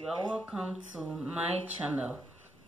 you are welcome to my channel.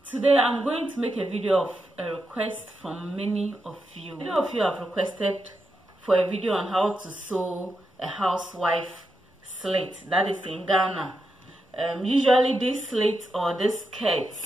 Today i'm going to make a video of a request from many of you. Many of you have requested for a video on how to sew a housewife slit that is in ghana. Um, usually this slit or this skirt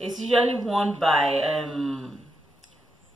is usually worn by um,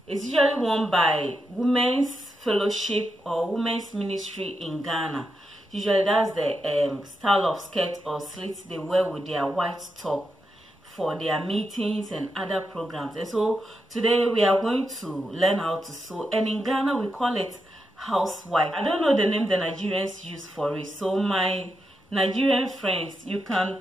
it's usually worn by women's fellowship or women's ministry in ghana. Usually that's the um, style of skirt or slit they wear with their white top for their meetings and other programs. And so today we are going to learn how to sew and in ghana we call it housewife. I don't know the name the nigerians use for it so my nigerian friends you can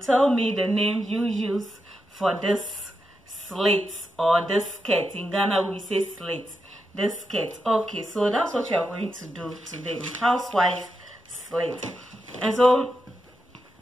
tell me the name you use for this slit or this skirt. In ghana we say slit this skirt okay so that's what you are going to do today housewife slit and so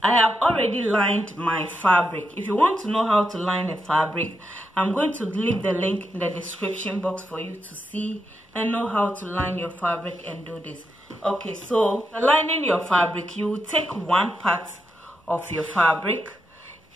I have already lined my fabric. If you want to know how to line a fabric, I'm going to leave the link in the description box for you to see and know how to line your fabric and do this. Okay, so lining your fabric, you take one part of your fabric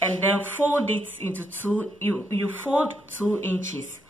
and then fold it into two, you, you fold two inches.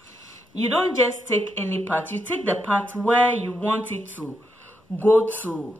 You don't just take any part, you take the part where you want it to go to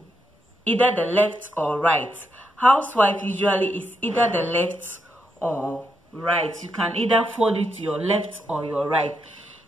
either the left or right. Housewife usually is either the left or right. You can either fold it to your left or your right.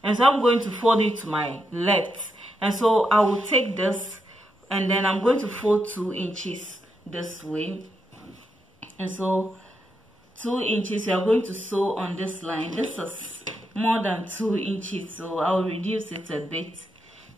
And so i'm going to fold it to my left. And so i will take this and then i'm going to fold two inches this way. And so two inches we are going to sew on this line. This is more than two inches so i'll reduce it a bit.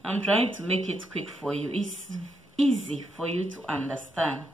I'm trying to make it quick for you. It's easy for you to understand.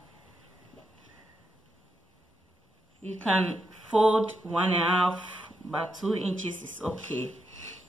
You can fold one and a half but two inches is okay.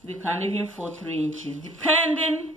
You can even fold three inches depending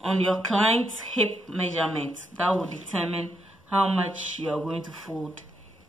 on your client's hip measurement. That will determine how much you are going to fold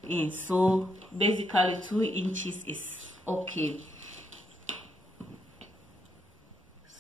in. So basically two inches is okay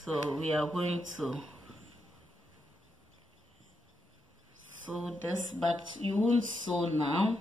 so we are going to. Sew this but you won't sew now.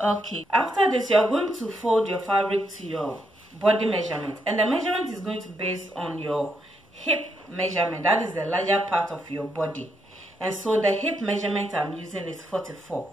Okay after this you are going to fold your fabric to your body measurement. And the measurement is going to be based on your hip measurement. That is the larger part of your body. And so the hip measurement i'm using is 44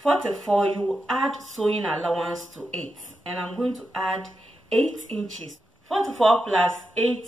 44 you add sewing allowance to 8 and i'm going to add 8 inches. 44 plus 8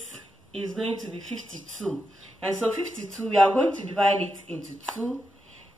is going to be 52 and so 52 we are going to divide it into 2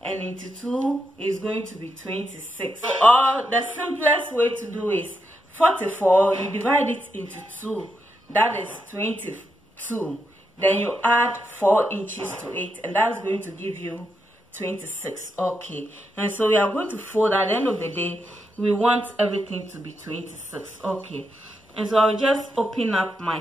and into 2 is going to be 26 or the simplest way to do is 44 you divide it into 2 that is 22 then you add 4 inches to it and that's going to give you 26 okay. And so we are going to fold at the end of the day. We want everything to be 26 okay. And so I'll just open up my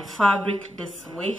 fabric this way.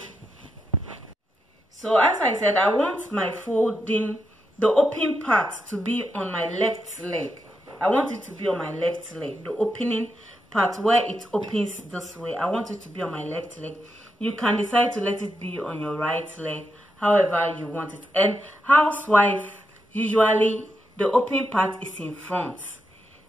So as I said I want my folding the open part to be on my left leg. I want it to be on my left leg. The opening part where it opens this way. I want it to be on my left leg. You can decide to let it be on your right leg however you want it. And housewife usually the open part is in front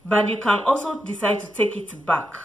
but you can also decide to take it back.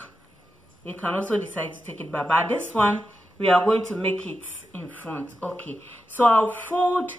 You can also decide to take it back but this one we are going to make it in front. Okay so i'll fold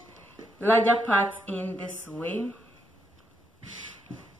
larger part in this way.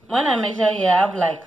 When i measure here i have like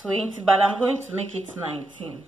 20 but i'm going to make it 19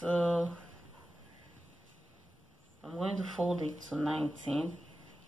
so i'm going to fold it to 19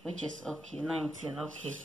which is okay 19 okay.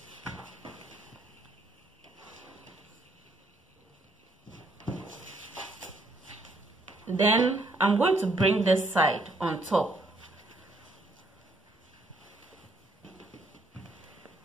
Then I'm going to bring this side on top.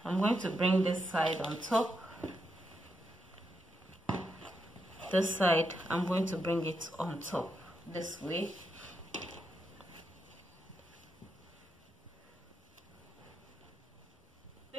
I'm going to bring this side on top. This side I'm going to bring it on top this way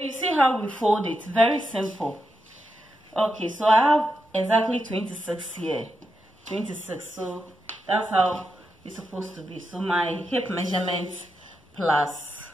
you see how we fold it. Very simple. Okay so I have exactly 26 here. 26 so that's how it's supposed to be. So my hip measurement plus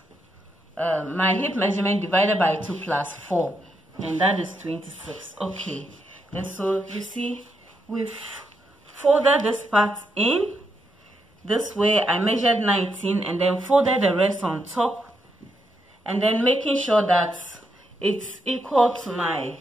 uh, my hip measurement divided by 2 plus 4 and that is 26 okay and so you see we've folded this part in. This way I measured 19 and then folded the rest on top and then making sure that it's equal to my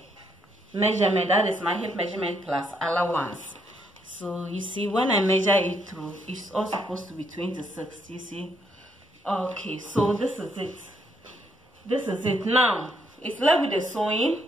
measurement that is my hip measurement plus allowance. So you see when I measure it through it's all supposed to be 26 you see. Okay so this is it. This is it. Now it's left with the sewing.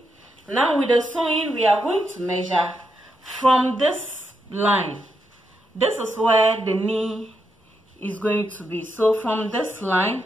Now with the sewing we are going to measure from this line. This is where the knee is going to be. So from this line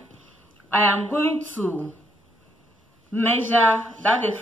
i am going to measure that is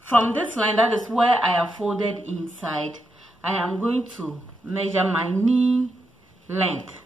from this line that is where i have folded inside. I am going to measure my knee length.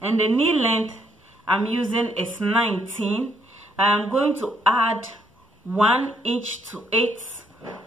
And the knee length i'm using is 19 i am going to add one inch to eight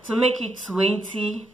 to make it 20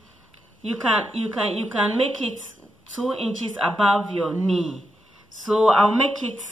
you can you can you can make it two inches above your knee. So i'll make it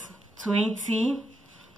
20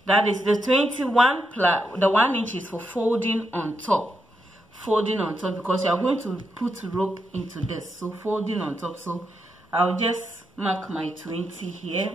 that is the 21 plus the one inch is for folding on top. Folding on top because you are going to put rope into this. So folding on top. So i'll just mark my 20 here.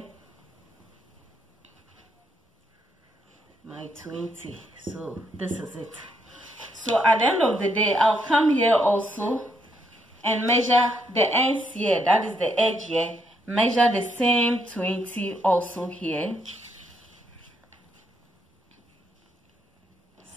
My 20 so this is it. So at the end of the day i'll come here also and measure the ends here. That is the edge here. Measure the same 20 also here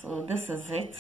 so this is it.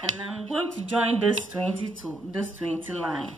And I'm going to join this 20 to this 20 line.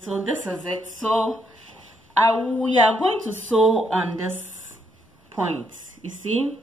So this is it. So uh, we are going to sew on this point you see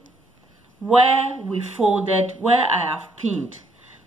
where we folded where I have pinned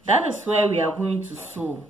that is where we are going to sew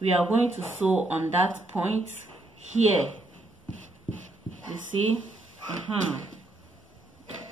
we are going to sew on that point here. You see? -hmm.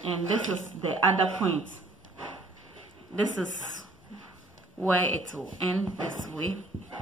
and this is the other point. This is where it will end this way.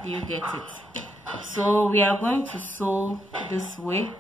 You get it. So we are going to sew this way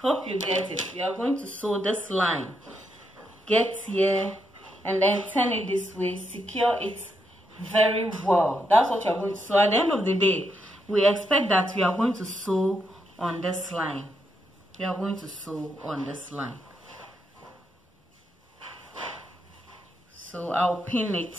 hope you get it. We are going to sew this line. Get here and then turn it this way. Secure it very well. That's what you're going to so at the end of the day we expect that we are going to sew on this line. We are going to sew on this line. So I'll pin it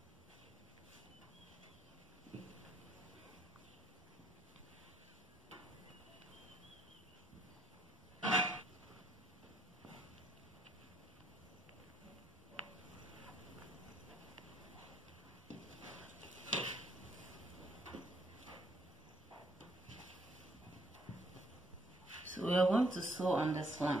so we are going to sew on this line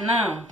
now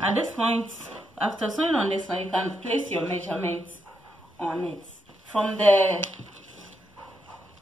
at this point after sewing on this line you can place your measurements on it. From the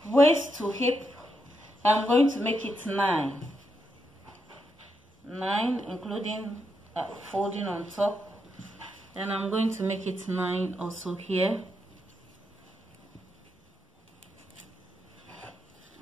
waist to hip i'm going to make it nine. Nine including uh, folding on top. And i'm going to make it nine also here.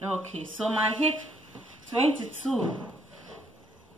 Okay so my hip 22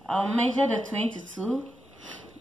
I'll measure the 22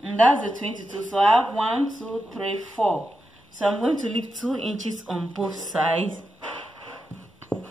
and that's the 22 so I have one two three four. So I'm going to leave two inches on both sides.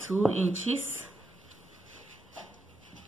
Two inches.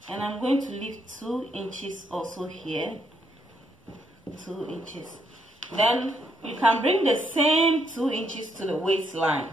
And I'm going to leave two inches also here. Two inches. Then you can bring the same two inches to the waistline.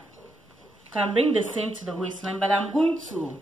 You can bring the same to the waistline but I'm going to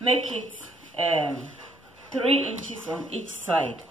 make it um, three inches on each side.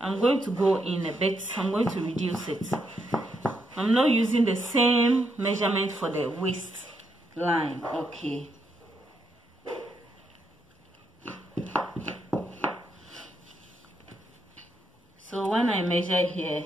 I'm going to go in a bit. I'm going to reduce it. I'm not using the same measurement for the waist line. Okay. So when I measure here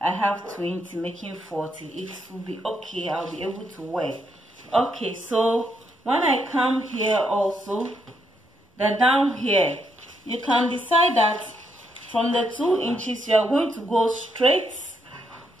I have 20 making 40 it will be okay. I'll be able to wear. Okay so when I come here also down here you can decide that from the two inches you are going to go straight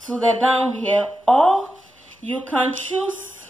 to the down here or you can choose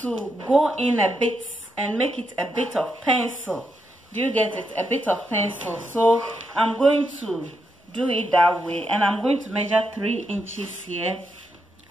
to go in a bit and make it a bit of pencil. Do you get it? A bit of pencil. So i'm going to do it that way and i'm going to measure three inches here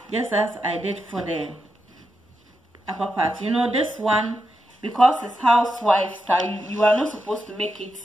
just as i did for the upper part. You know this one because it's housewife style you, you are not supposed to make it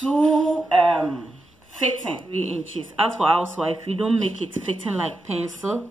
too um fitting. Three inches. As for housewife you don't make it fitting like pencil.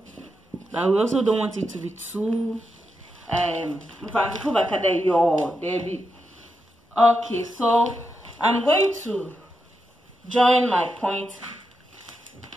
But we also don't want it to be too um okay so i'm going to join my point.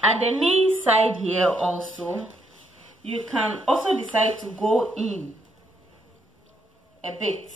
At the knee side here also you can also decide to go in a bit.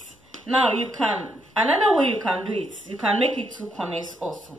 Now you can another way you can do it you can make it two corners also.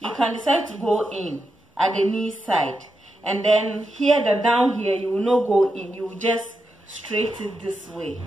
You can decide to go in at the knee side and then here the down here you will not go in. You will just straighten it this way.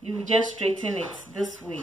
You just straighten it this way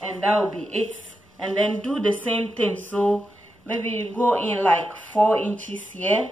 and that will be it. And then do the same thing. So maybe you go in like four inches here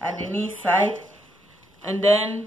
at the knee side and then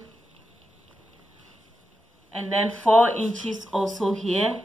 and then four inches also here.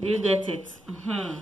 Do you get it? Mm -hmm.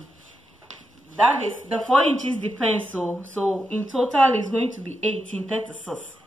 that is the four inches depends so so in total is going to be 1836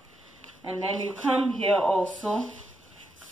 and then you come here also.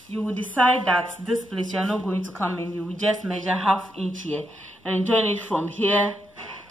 You will decide that this place you are not going to come in. You will just measure half inch here and join it from here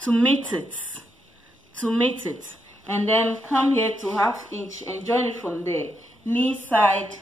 to meet it to meet it. And then come here to half inch and join it from there. Knee side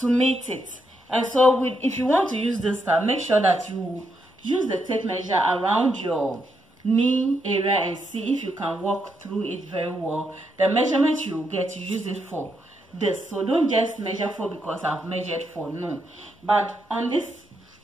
to meet it and so if you want to use this style make sure that you use the tape measure around your knee area and see if you can walk through it very well. The measurement you get you use it for this. So don't just measure for because i've measured for no. But on this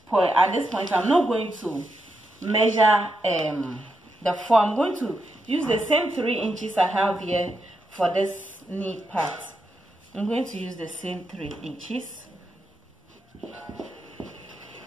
point at this point i'm not going to measure um the four i'm going to use the same three inches i have here for this knee part. I'm going to use the same three inches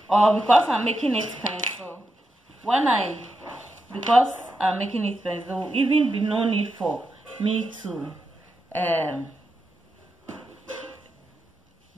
or because i'm making it pencil. When i because i'm making it pencil there will even be no need for me to um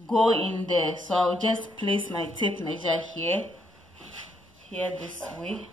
go in there. So I'll just place my tape measure here here this way.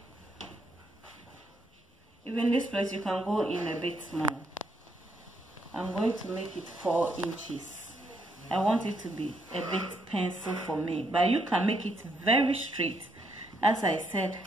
Even this place you can go in a bit more. I'm going to make it four inches I want it to be a bit pencil for me but you can make it very straight as I said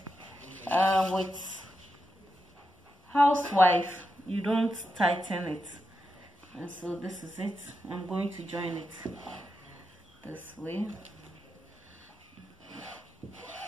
uh, with housewife you don't tighten it. And so this is it. I'm going to join it this way.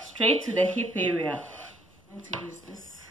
Straight to the hip area. I'm going to use this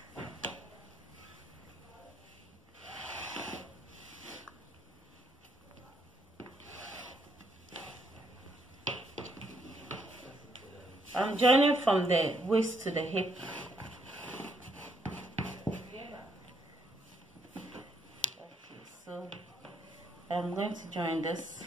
I'm joining from the waist to the hip. Okay, so I'm going to join this.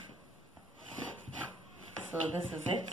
So this is it.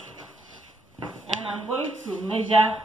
And i'm going to measure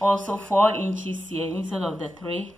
also four inches here instead of the three.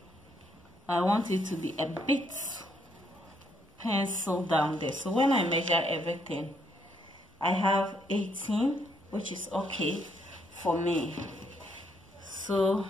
I want it to be a bit pencil down there. So when i measure everything i have 18 which is okay for me. So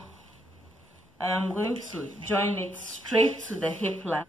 i am going to join it straight to the hip line.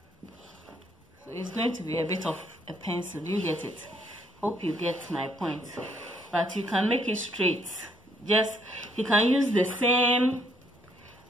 So it's going to be a bit of a pencil. You get it. Hope you get my point. But you can make it straight. Just you can use the same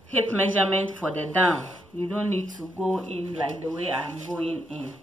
hip measurement for the down. You don't need to go in like the way i'm going in.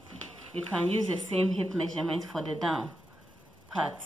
You can use the same hip measurement for the down part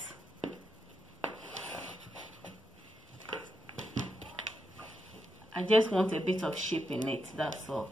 I just want a bit of shape in it, that's all.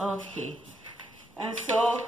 Okay, and so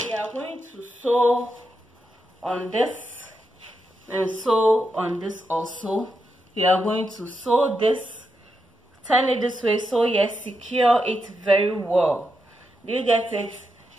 we are going to sew on this and sew on this also. We are going to sew this turn it this way so yes secure it very well. Do you get it?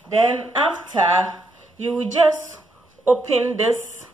Then after you will just open this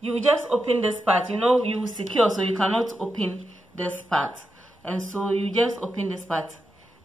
you just open this part you know you secure so you cannot open this part. And so you just open this part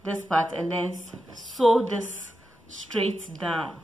this part and then sew this straight down.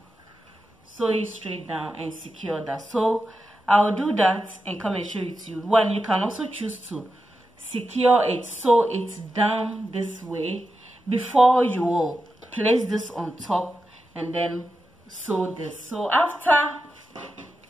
Sew it straight down and secure that. So i'll do that and come and show it to you. One you can also choose to secure it sew it down this way before you will place this on top and then sew this. So after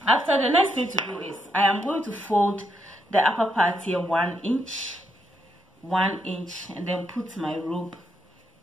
after the next thing to do is i am going to fold the upper part here one inch one inch and then put my rope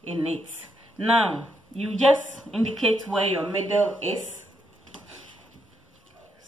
in it. Now you just indicate where your middle is.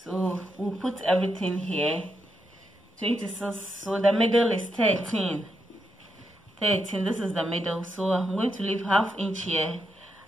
So we'll put everything here. 26 so the middle is 13 13 this is the middle. So i'm going to leave half inch here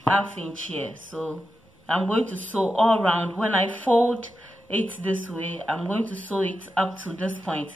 half inch here. So i'm going to sew all around when i fold it this way i'm going to sew it up to this point.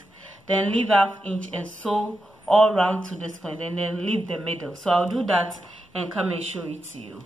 Then leave half inch and sew all round to this point and then leave the middle. So i'll do that and come and show it to you.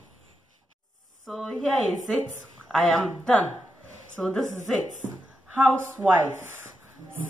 So here is it. I am done. So this is it. Housewife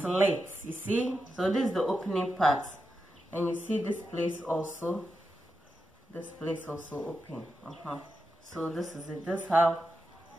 slit you see? So this is the opening part. And you see this place also? This place also open. Uh -huh. so this is it. This how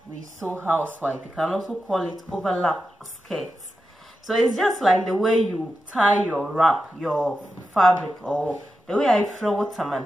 we sew housewife you can also call it overlap skirts. So it's just like the way you tie your wrap your fabric or the way i throw waterman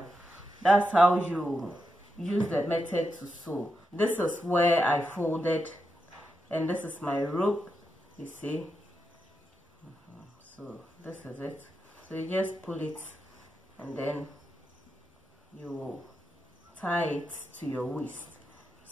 that's how you use the method to sew. This is where i folded and this is my rope you see. So this is it. So you just pull it and then you tie it to your waist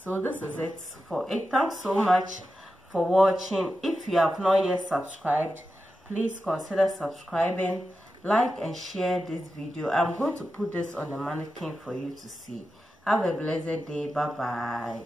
so this is it for it. Thanks so much for watching. If you have not yet subscribed please consider subscribing like and share this video. I'm going to put this on the mannequin for you to see. Have a blessed day. Bye bye